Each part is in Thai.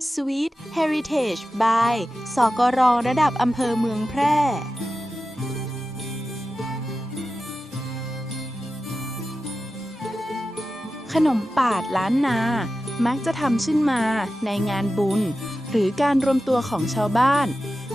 Sweet Heritage by สกรระดับอำเภอเมืองแพร่ขนมปาดล้านนา มักจะทำขึ้นมาในงานบุญ หรือการรวมตัวของชาวบ้าน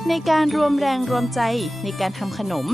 ในการรวมแรงรวมใจในการทำขนม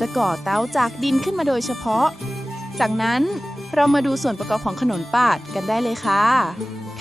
จะก่อเตาจากดินขึ้นมาโดยเฉพาะ จากนั้นเรามาดูส่วนประกอบของขนมปาดกันได้เลยค่ะ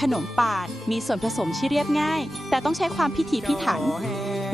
ขนมปาดมีส่วนผสมที่เรียบง่าย แต่ต้องใช้ความพิถีพิถัน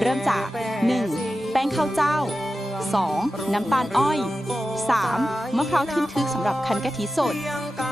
เริ่มจาก 1. แป้งข้าวเจ้า 2. น้ำตาลอ้อย 3. มะพร้าวทึนทึกสำหรับคั้นกะทิสด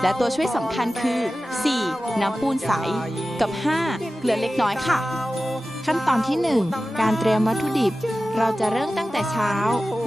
และตัวช่วยสำคัญคือ 4. น้ำปูนใส กับ 5. เกลือเล็กน้อยค่ะ ขั้นตอนที่ 1 การเตรียมวัตถุดิบ เราจะเริ่มตั้งแต่เช้า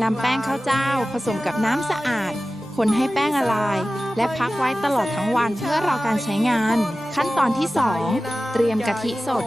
นำแป้งข้าวเจ้า ผสมกับน้ำสะอาด คนให้แป้งละลาย และพักไว้ตลอดทั้งวันเพื่อรอการใช้งาน ขั้นตอนที่ 2 เตรียมกะทิสด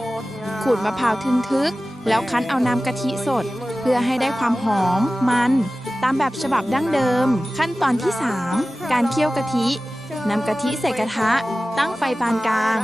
ขูดมะพร้าวทึนทึก แล้วคั้นเอาน้ำกะทิสด เพื่อให้ได้ความหอม มัน ตามแบบฉบับดั้งเดิม ขั้นตอนที่ 3 การเคี่ยวกะทินำกะทิใส่กระทะ ตั้งไฟปานกลาง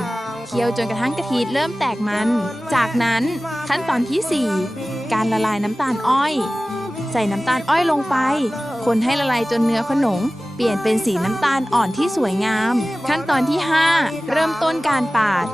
เคี่ยวจนกระทั่งกะทิเริ่มแตกมัน จากนั้นขั้นตอนที่ 4 การละลายน้ำตาลอ้อย ใส่น้ำตาลอ้อยลงไป คนให้ละลายจนเนื้อขนม เปลี่ยนเป็นสีน้ำตาลอ่อนที่สวยงาม ขั้นตอนที่ 5 เริ่มต้นการปาด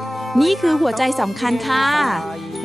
นี่คือหัวใจสำคัญค่ะ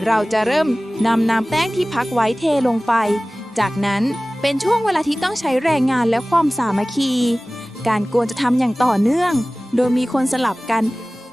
เราจะเริ่มนำน้ำแป้งที่พักไว้เทลงไป จากนั้นเป็นช่วงเวลาที่ต้องใช้แรงงานและความสามัคคี การกวนจะทำอย่างต่อเนื่อง โดยมีคนสลับกัน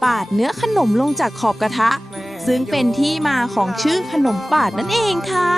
ปาดเนื้อขนมลงจากขอบกระทะ ซึ่งเป็นที่มาของชื่อขนมปาดนั่นเองค่ะ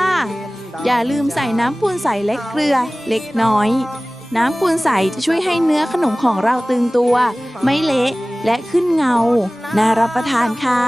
อย่าลืมใส่น้ำปูนใสและเกลือเล็กน้อย น้ำปูนใสจะช่วยให้เนื้อขนมของเราตึงตัว ไม่เละและขึ้นเงา น่ารับประทานค่ะ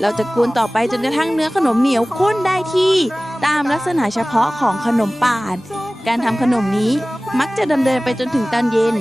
เราจะกวนต่อไปจนกระทั่งเนื้อขนมเหนียวข้นได้ที่ ตามลักษณะเฉพาะของขนมปาดการทำขนมนี้มักจะดำเนินไปจนถึงตอนเย็น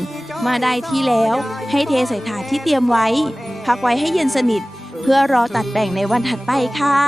มาได้ที่แล้ว ให้เทใส่ถาดที่เตรียมไว้ พักไว้ให้เย็นสนิท เพื่อรอตัดแบ่งในวันถัดไปค่ะ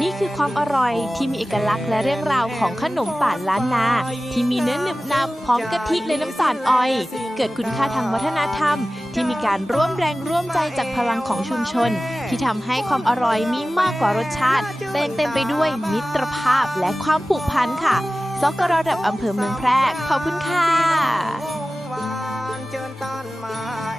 นี่คือความอร่อยที่มีเอกลักษณ์และเรื่องราวของขนมป่านล้านนา ที่มีเนื้อหนึบหนับพร้อมกะทิและน้ำตาลอ้อย เกิดคุณค่าทางวัฒนธรรม ที่มีการร่วมแรงร่วมใจจากพลังของชุมชน ที่ทำให้ความอร่อยมีมากกว่ารสชาติแต่ยังเต็มไปด้วยมิตรภาพและความผูกพันค่ะสกรระดับอำเภอเมืองแพร่ขอบคุณค่ะ